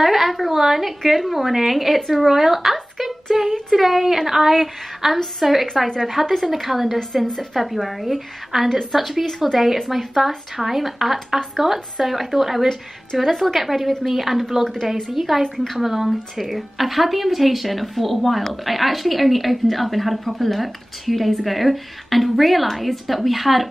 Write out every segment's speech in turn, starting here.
Hello everyone, good morning. It's Royal Ascot Day today and I am so excited. I've had this in the calendar since February and it's such a beautiful day. It's my first time at Ascot so I thought I would do a little get ready with me and vlog the day so you guys can come along too. I've had the invitation for a while but I actually only opened it up and had a proper look two days ago and realised that we had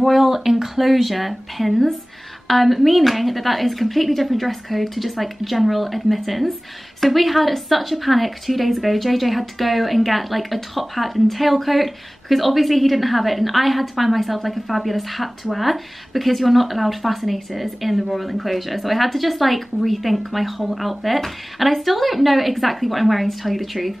royal enclosure pins um, meaning that that is a completely different dress code to just like general admittance. So we had such a panic two days ago. JJ had to go and get like a top hat and tailcoat because obviously he didn't have it and I had to find myself like a fabulous hat to wear because you're not allowed fascinators in the royal enclosure. So I had to just like rethink my whole outfit and I still don't know exactly what I'm wearing to tell you the truth,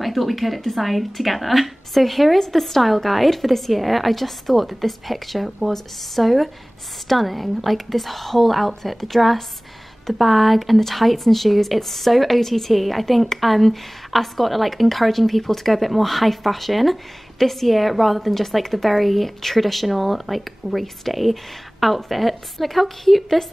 I thought we could decide together. So here is the style guide for this year. I just thought that this picture was so stunning. Like this whole outfit, the dress, the bag and the tights and shoes. It's so OTT. I think um, Ascot are like encouraging people to go a bit more high fashion this year rather than just like the very traditional like race day outfits. Look how cute this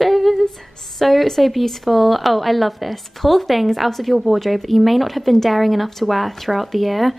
is. So, so beautiful. Oh, I love this. Pull things out of your wardrobe that you may not have been daring enough to wear throughout the year.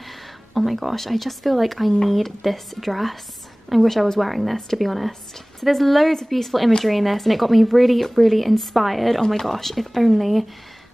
Oh my gosh, I just feel like I need this dress. I wish I was wearing this, to be honest. So there's loads of beautiful imagery in this and it got me really, really inspired. Oh my gosh, if only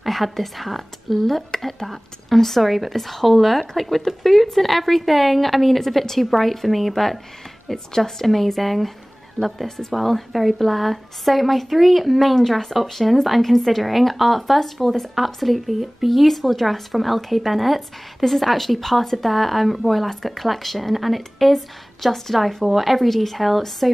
I had this hat. Look at that. I'm sorry, but this whole look, like with the boots and everything, I mean, it's a bit too bright for me, but it's just amazing. Love this as well, very Blair. So my three main dress options that I'm considering are first of all this absolutely beautiful dress from LK Bennett. This is actually part of their um, Royal Ascot collection and it is just to die for. Every detail, so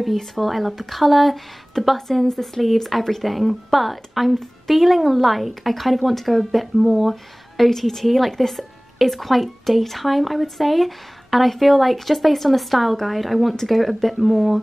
beautiful. I love the colour, the buttons, the sleeves, everything. But I'm feeling like I kind of want to go a bit more OTT, like this is quite daytime I would say and I feel like just based on the style guide I want to go a bit more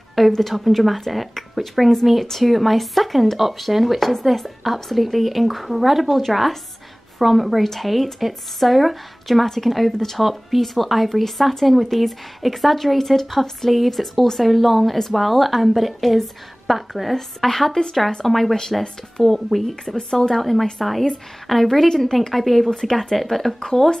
over the top and dramatic. Which brings me to my second option, which is this absolutely incredible dress from Rotate. It's so dramatic and over the top, beautiful ivory satin with these exaggerated puff sleeves. It's also long as well, um, but it is backless. I had this dress on my wish list for weeks. It was sold out in my size and I really didn't think I'd be able to get it. But of course,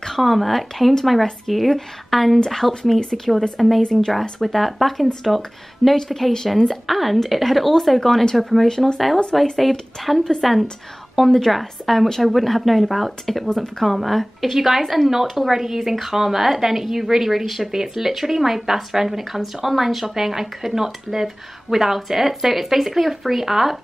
Karma came to my rescue and helped me secure this amazing dress with their back in stock notifications. And it had also gone into a promotional sale. So I saved 10% on the dress, um, which I wouldn't have known about if it wasn't for Karma. If you guys are not already using Karma, then you really, really should be. It's literally my best friend when it comes to online shopping. I could not live without it. So it's basically a free app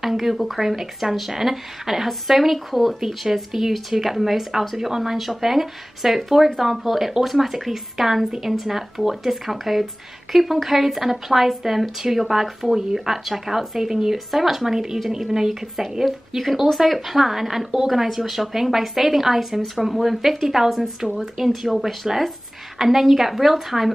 and Google Chrome extension, and it has so many cool features for you to get the most out of your online shopping. So for example, it automatically scans the internet for discount codes, coupon codes, and applies them to your bag for you at checkout, saving you so much money that you didn't even know you could save. You can also plan plan and organize your shopping by saving items from more than 50,000 stores into your wish lists and then you get real-time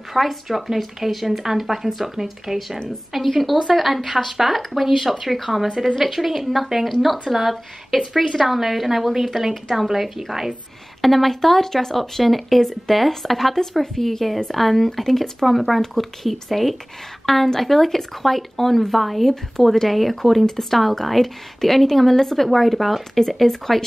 price drop notifications and back in stock notifications. And you can also earn cash back when you shop through Karma so there's literally nothing not to love. It's free to download and I will leave the link down below for you guys. And then my third dress option is this. I've had this for a few years. Um, I think it's from a brand called Keepsake. And I feel like it's quite on vibe for the day according to the style guide. The only thing I'm a little bit worried about is it is quite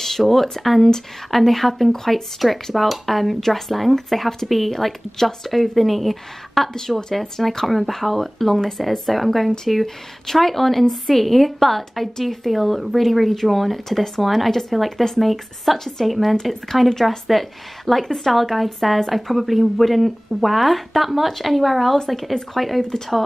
short and um, they have been quite strict about um, dress lengths. They have to be like just over the knee at the shortest and I can't remember how long this is so I'm going to try it on and see. But I do feel really really drawn to this one. I just feel like this makes such a statement. It's the kind of dress that like the style guide says I probably wouldn't wear that much anywhere else. Like it is quite over the top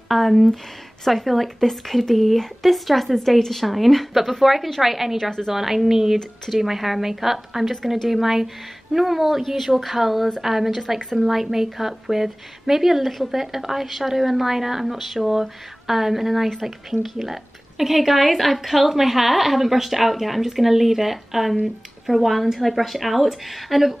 um, so I feel like this could be this dress's day to shine. But before I can try any dresses on, I need to do my hair and makeup. I'm just gonna do my normal usual curls um, and just like some light makeup with maybe a little bit of eyeshadow and liner, I'm not sure, um, and a nice like pinky lip. Okay guys, I've curled my hair. I haven't brushed it out yet. I'm just gonna leave it um, for a while until I brush it out. And I've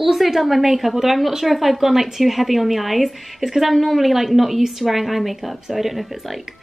also done my makeup, although I'm not sure if I've gone like too heavy on the eyes. It's because I'm normally like not used to wearing eye makeup, so I don't know if it's like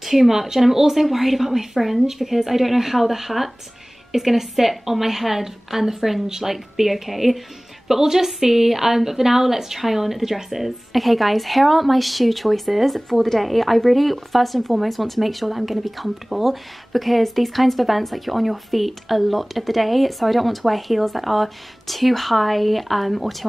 too much. And I'm also worried about my fringe because I don't know how the hat is gonna sit on my head and the fringe like be okay. but we'll just see. Um, but for now, let's try on the dresses. Okay guys, here are my shoe choices for the day. I really, first and foremost, want to make sure that I'm to be comfortable because these kinds of events, like you're on your feet a lot of the day. So I don't want to wear heels that are too high um, or too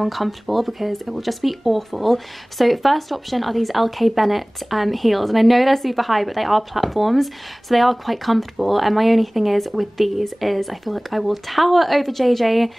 uncomfortable because it will just be awful. So first option are these LK Bennett um, heels. And I know they're super high, but they are platforms. So they are quite comfortable. And my only thing is with these is I feel like I will tower over JJ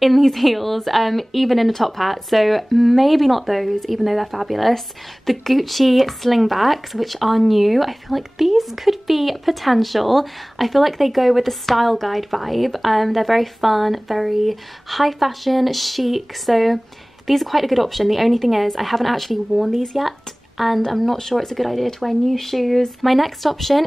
in these heels, um, even in a top hat. So maybe not those, even though they're fabulous. The Gucci slingbacks, which are new, I feel like these could be potential. I feel like they go with the style guide vibe. Um, they're very fun, very high fashion, chic. So these are quite a good option. The only thing is I haven't actually worn these yet and I'm not sure it's a good idea to wear new shoes. My next option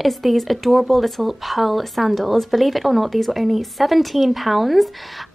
is these adorable little pearl sandals. Believe it or not, these were only 17 pounds.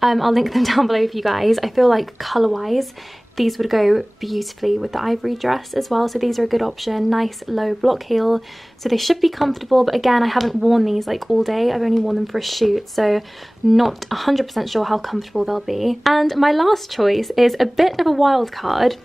Um, I'll link them down below for you guys. I feel like color-wise, these would go beautifully with the ivory dress as well. So these are a good option. Nice low block heel. So they should be comfortable. But again, I haven't worn these like all day. I've only worn them for a shoot. So not 100% sure how comfortable they'll be. And my last choice is a bit of a wild card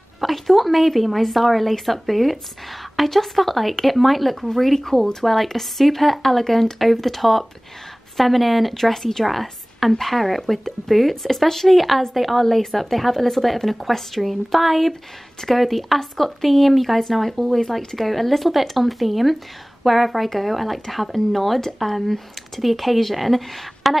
but I thought maybe my Zara lace-up boots, I just felt like it might look really cool to wear like a super elegant, over-the-top, feminine, dressy dress and pair it with boots, especially as they are lace up. They have a little bit of an equestrian vibe to go with the ascot theme. You guys know I always like to go a little bit on theme wherever I go, I like to have a nod um, to the occasion. And I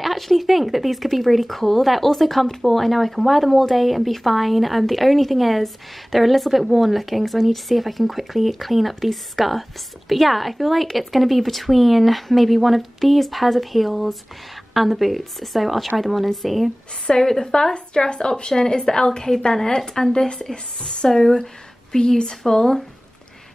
actually think that these could be really cool. They're also comfortable. I know I can wear them all day and be fine. Um, the only thing is they're a little bit worn looking, so I need to see if I can quickly clean up these scuffs. But yeah, I feel like it's going to be between maybe one of these pairs of heels and the boots so I'll try them on and see. So the first dress option is the LK Bennett and this is so beautiful.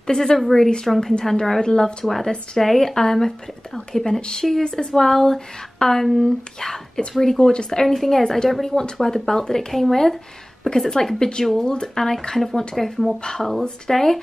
This is a really strong contender. I would love to wear this today. Um, I've put it with LK Bennett shoes as well. Um, yeah, it's really gorgeous. The only thing is I don't really want to wear the belt that it came with because it's like bejeweled and I kind of want to go for more pearls today.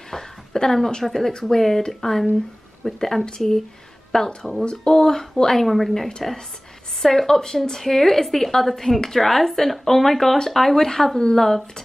But then I'm not sure if it looks weird um, with the empty belt holes or will anyone really notice. So option two is the other pink dress and oh my gosh, I would have loved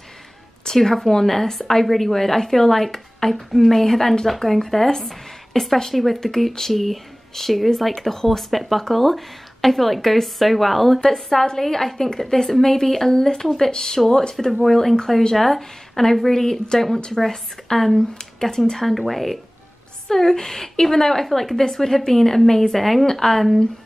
to have worn this. I really would. I feel like I may have ended up going for this, especially with the Gucci shoes, like the horsebit buckle. I feel like goes so well. But sadly, I think that this may be a little bit short for the royal enclosure and I really don't want to risk um, getting turned away. So even though I feel like this would have been amazing, um,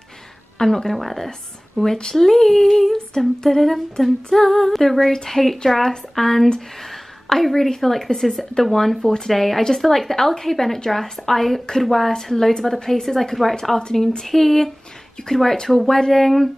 I'm not gonna wear this. Which leaves dum, dum, dum, the rotate dress and I really feel like this is the one for today. I just feel like the LK Bennett dress I could wear to loads of other places. I could wear it to afternoon tea, you could wear it to a wedding,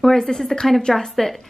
whereas this is the kind of dress that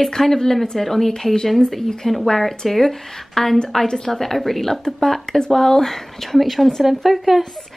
is kind of limited on the occasions that you can wear it to and I just love it. I really love the back as well. I'm try and make sure I'm still in focus.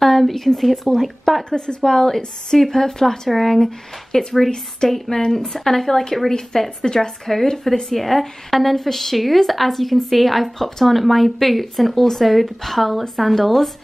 Um, but you can see it's all like backless as well. It's super flattering. It's really statement and I feel like it really fits the dress code for this year. And then for shoes, as you can see, I've popped on my boots and also the pearl sandals.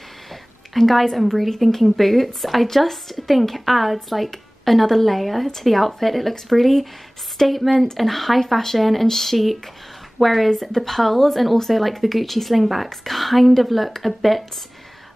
And guys, I'm really thinking boots. I just think it adds like another layer to the outfit. It looks really statement and high fashion and chic whereas the pearls and also like the Gucci slingbacks kind of look a bit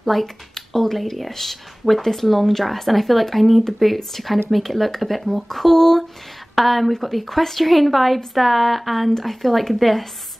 like old lady-ish with this long dress and I feel like I need the boots to kind of make it look a bit more cool. Um, we've got the equestrian vibes there and I feel like this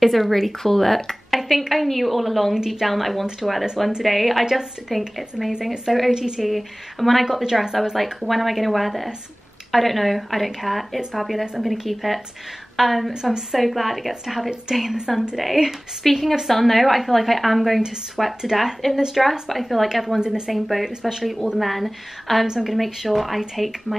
is a really cool look. I think I knew all along deep down that I wanted to wear this one today. I just think it's amazing. It's so OTT. And when I got the dress, I was like, when am I going to wear this? I don't know. I don't care. It's fabulous. I'm going to keep it. Um, so I'm so glad it gets to have its day in the sun today. Speaking of sun though, I feel like I am going to sweat to death in this dress, but I feel like everyone's in the same boat, especially all the men. Um, so I'm gonna make sure I take my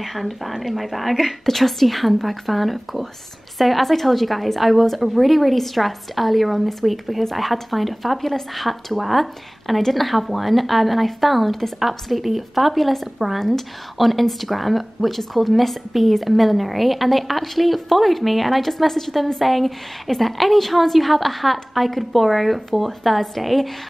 hand fan in my bag. The trusty handbag fan, of course. So as I told you guys, I was really, really stressed earlier on this week because I had to find a fabulous hat to wear and I didn't have one. Um, and I found this absolutely fabulous brand on Instagram, which is called Miss B's Millinery and they actually followed me and I just messaged them saying, is there any chance you have a hat I could borrow for Thursday?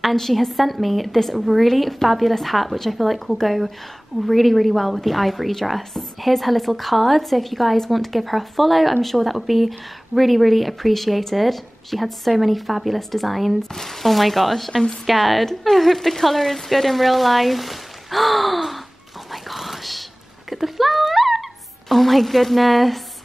And she has sent me this really fabulous hat, which I feel like will go really, really well with the ivory dress. Here's her little card. So if you guys want to give her a follow, I'm sure that would be really, really appreciated. She had so many fabulous designs. Oh my gosh, I'm scared. I hope the color is good in real life. Oh my gosh, look at the flowers. Oh my goodness.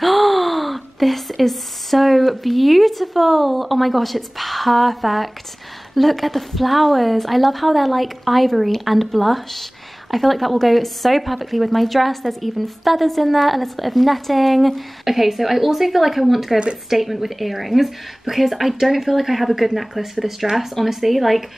Oh, this is so beautiful. Oh my gosh, it's perfect. Look at the flowers. I love how they're like ivory and blush. I feel like that will go so perfectly with my dress. There's even feathers in there, a little bit of netting. Okay, so I also feel like I want to go a bit statement with earrings because I don't feel like I have a good necklace for this dress, honestly. Like,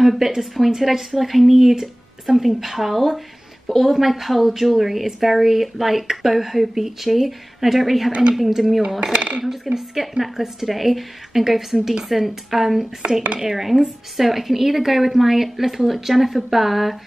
I'm a bit disappointed. I just feel like I need something pearl but all of my pearl jewellery is very like boho beachy and I don't really have anything demure so I think I'm just going to skip necklace today and go for some decent um, statement earrings. So I can either go with my little Jennifer Behr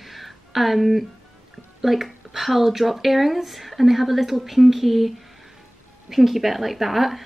um, like pearl drop earrings and they have a little pinky pinky bit like that.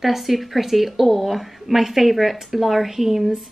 They're super pretty or my favourite Lara Heems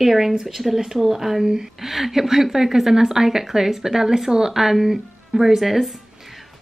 earrings, which are the little, um, it won't focus unless I get close, but they're little um, roses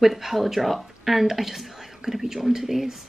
with a pearl drop. And I just feel like I'm gonna be drawn to these.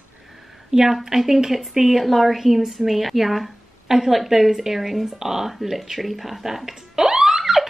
Yeah, I think it's the Lara Heems for me. Yeah, I feel like those earrings are literally perfect. Oh,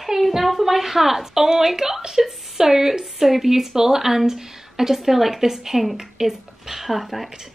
okay, now for my hat. Oh my gosh, it's so, so beautiful. And I just feel like this pink is perfect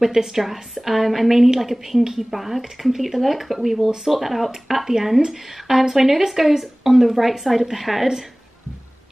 with this dress. Um, I may need like a pinky bag to complete the look, but we will sort that out at the end. Um, so I know this goes on the right side of the head,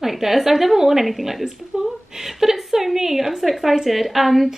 like this. I've never worn anything like this before, but it's so me. I'm so excited. Um,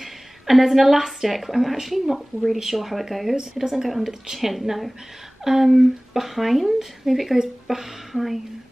and there's an elastic. I'm actually not really sure how it goes. It doesn't go under the chin, no. Um, behind? Maybe it goes behind.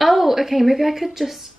Oh, okay, maybe I could just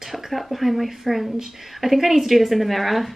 tuck that behind my fringe. I think I need to do this in the mirror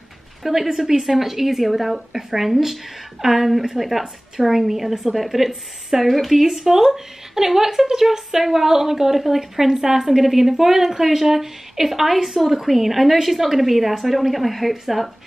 I feel like this would be so much easier without a fringe. Um, I feel like that's throwing me a little bit, but it's so beautiful. And it works with the dress so well. Oh my god, I feel like a princess. I'm going to be in the royal enclosure. If I saw the queen, I know she's not going to be there, so I don't want to get my hopes up.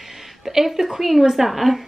But if the queen was there,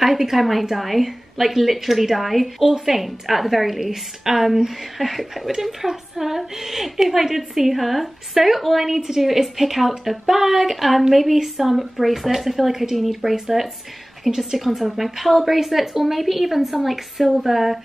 I think I might die, like literally die, or faint at the very least. Um, I hope I would impress her if I did see her. So all I need to do is pick out a bag, um, maybe some bracelets. I feel like I do need bracelets. I can just stick on some of my pearl bracelets or maybe even some like silver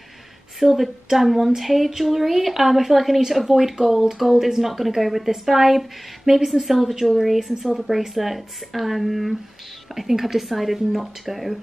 silver diamante jewellery. Um, I feel like I need to avoid gold. Gold is not going to go with this vibe. Maybe some silver jewellery, some silver bracelets. Um, I think I've decided not to go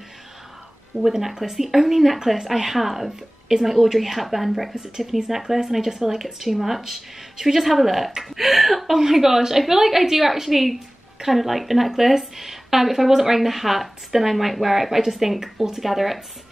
with a necklace. The only necklace I have is my Audrey Hepburn Breakfast at Tiffany's necklace and I just feel like it's too much. Should we just have a look? oh my gosh, I feel like I do actually kind of like the necklace. Um, if I wasn't wearing the hat, then I might wear it, but I just think altogether it's,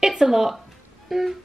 it's a lot. Mm.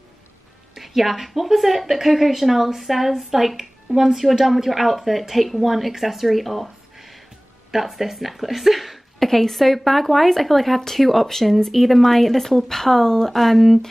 Yeah, what was it that Coco Chanel says? Like, once you're done with your outfit, take one accessory off. That's this necklace. Okay, so bag-wise, I feel like I have two options. Either my little pearl um,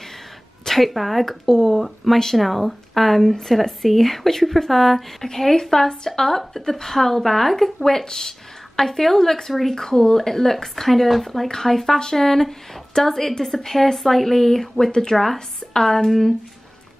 tote bag or my Chanel. Um, so let's see which we prefer. Okay, first up, the pearl bag, which I feel looks really cool. It looks kind of like high fashion. Does it disappear slightly with the dress? Um,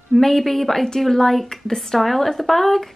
maybe, but I do like the style of the bag.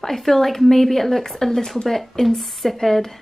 But I feel like maybe it looks a little bit insipid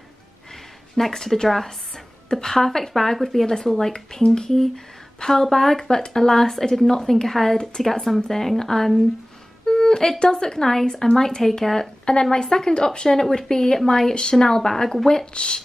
next to the dress. The perfect bag would be a little like pinky pearl bag, but alas, I did not think ahead to get something. Um, mm, it does look nice, I might take it. And then my second option would be my Chanel bag, which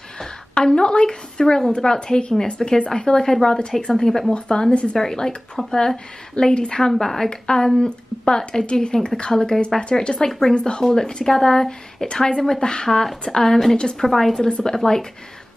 I'm not like thrilled about taking this because I feel like I'd rather take something a bit more fun. This is very like proper ladies handbag. Um, but I do think the colour goes better. It just like brings the whole look together. It ties in with the hat um, and it just provides a little bit of like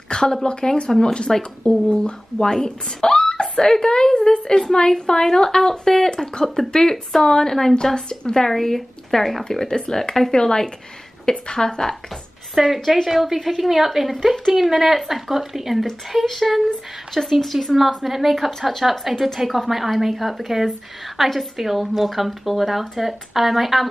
colour blocking so I'm not just like all white. Oh, so guys, this is my final outfit. I've got the boots on and I'm just very, very happy with this look. I feel like it's perfect. So JJ will be picking me up in 15 minutes. I've got the invitations. Just need to do some last minute makeup touch-ups. I did take off my eye makeup because I just feel more comfortable without it. Um, I am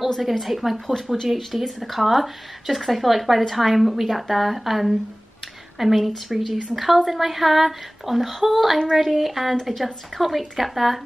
also going to take my portable GHDs for the car just because I feel like by the time we get there, um, I may need to redo some curls in my hair. But on the whole, I'm ready and I just can't wait to get there.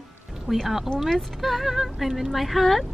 We are almost there. I'm in my hat.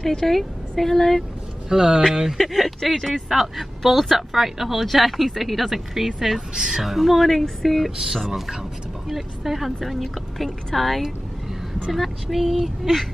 JJ, say hello. Hello. JJ's sat bolt upright the whole journey so he doesn't crease his so, morning suit. So uncomfortable. You look so handsome and you've got pink tie yeah. to match me. yes.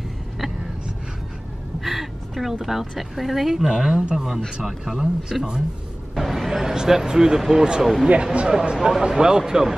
Thrilled about it, clearly. No, I don't mind the tie colour, it's fine. Step through the portal. Yes. Welcome.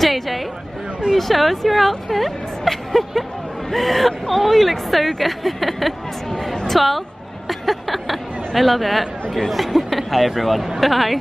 JJ, will you show us your outfit? oh, you look so good. 12? I love it. Good. Hi everyone. Hi.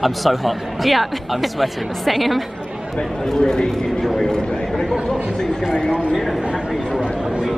I'm so hot. Yeah. I'm sweating. Same. really enjoy your day. But I've got lots of things going on here and happy throughout the week.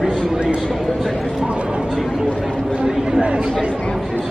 Recently, Scotland's Executive Party brought in with the landscape artist.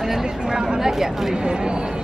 And then looking around on it, yeah.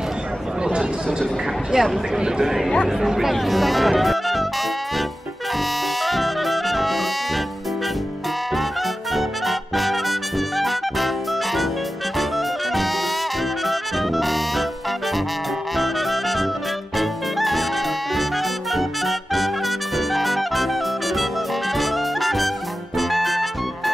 Sort of captain Yeah. of the day. Yeah, thank you so much.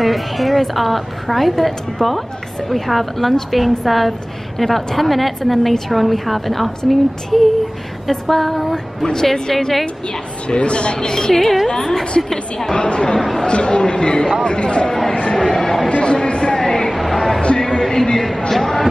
So here is our private box. We have lunch being served in about 10 minutes and then later on we have an afternoon tea as well. Cheers JJ. Yes. Cheers. So that lady Cheers. Gonna see how To all of you, I just want to say uh, to India, Jai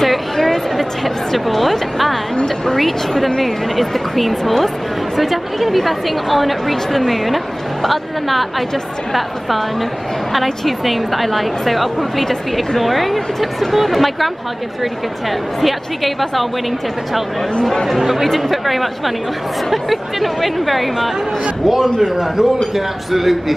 So here is the tipster board and Reach for the Moon is the Queen's horse. So we're definitely going to be betting on Reach for the Moon. But other than that, I just bet for fun and I choose names that I like. So I'll probably just be ignoring the tipster board. My grandpa gives really good tips. He actually gave us our winning tip at Cheltenham, but we didn't put very much money on, so we didn't win very much. wandering around, all looking absolutely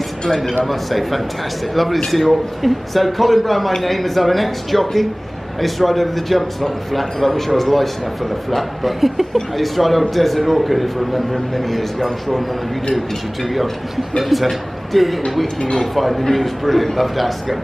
splendid, I must say. Fantastic. Lovely to see you all. So, Colin Brown, my name is. I'm an ex jockey. I used to ride over the jumps, not the flat, but I wish I was light enough for the flat. But I used to ride over Desert Orchid, if I remember him many years ago. I'm sure none of you do because you're too young. But uh, do a little wiki, you'll find the news brilliant. Love to ask her.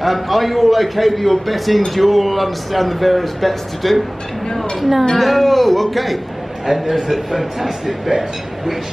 Um, are you all okay with your betting? Do you all understand the various bets to do? No. No. No, okay. And there's a fantastic bet, which,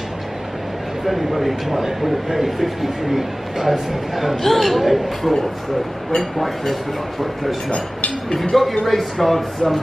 if anybody it, would have paid £53,000 for Fraud, so went quite close, but not quite close enough. If you've got your race cards, um,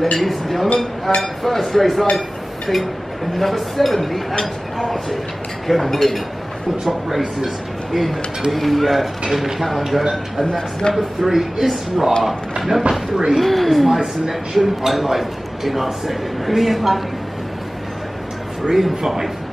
ladies and gentlemen, uh, first race, I think, in number seven, the Antarctic can win. The top races in the uh, in the calendar, and that's number three, Isra. Number three is my selection. I like in our second race. Three and five. Three and five.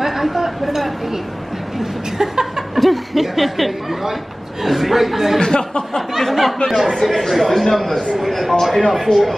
What, I thought, what about eight? Yeah, okay, you like? It's a great name. no, six race. The numbers are in our fourth,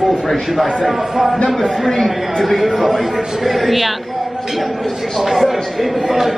fourth race, should I say? Number three to beat five. Yeah. So, in the five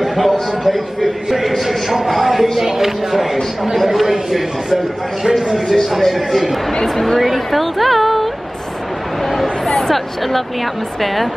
Such a lovely atmosphere.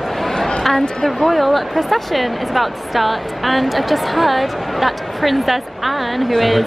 And the royal procession is about to start and I've just heard that Princess Anne, who is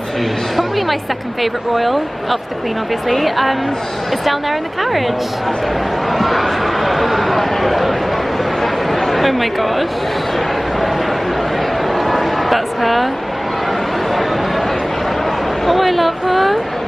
probably my second favourite royal, after the Queen obviously, um, is down there in the carriage. Oh my gosh. That's her. Oh, I love her.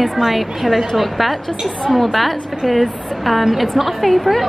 Here's my Pillow Talk bet, just a small bet because um, it's not a favourite,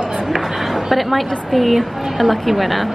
but it might just be a lucky winner.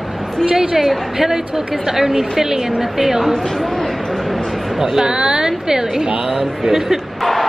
JJ, Pillow Talk is the only filly in the field. Not you. Fan filly. Fan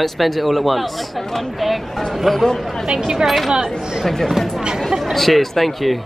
Don't spend it all at Felt once. like I won big. Thank you very much. Thank you. Cheers, thank you.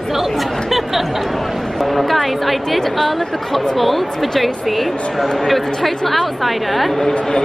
Result. Guys, I did Earl of the Cotswolds for Josie. It was a total outsider,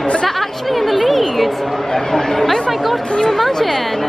but they're actually in the lead. Oh my god, can you imagine?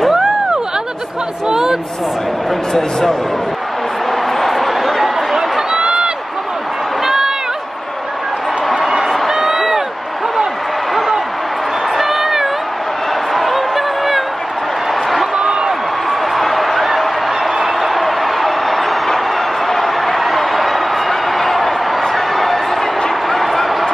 Woo! Earl of the Cotswolds! Princess Zoe.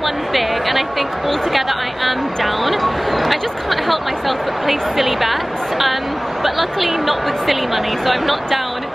Won big and I think altogether I am down. I just can't help myself but place silly bets, um, but luckily not with silly money, so I'm not down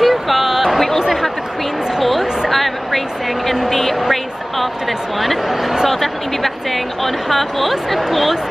too far. We also have the Queen's horse um, racing in the race after this one. So I'll definitely be betting on her horse. Of course,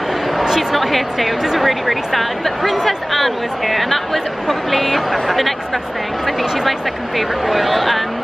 she's not here today, which is really, really sad. But Princess Anne was here and that was probably the next best thing. I think she's my second favourite royal. Um,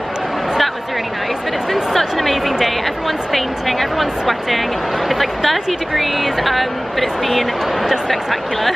that was really nice. But it's been such an amazing day. Everyone's fainting, everyone's sweating. It's like 30 degrees, um, but it's been just spectacular.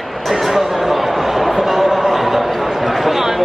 Come on.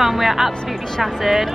Fun. We are absolutely shattered.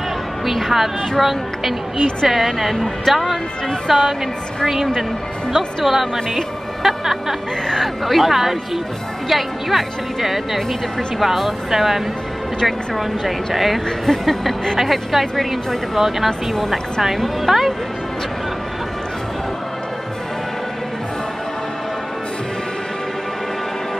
We have drunk and eaten and danced and sung and screamed and lost all our money. but we've I had. Yeah, you actually did. No, he did pretty well. So um, the drinks are on JJ. I hope you guys really enjoyed the vlog and I'll see you all next time. Bye!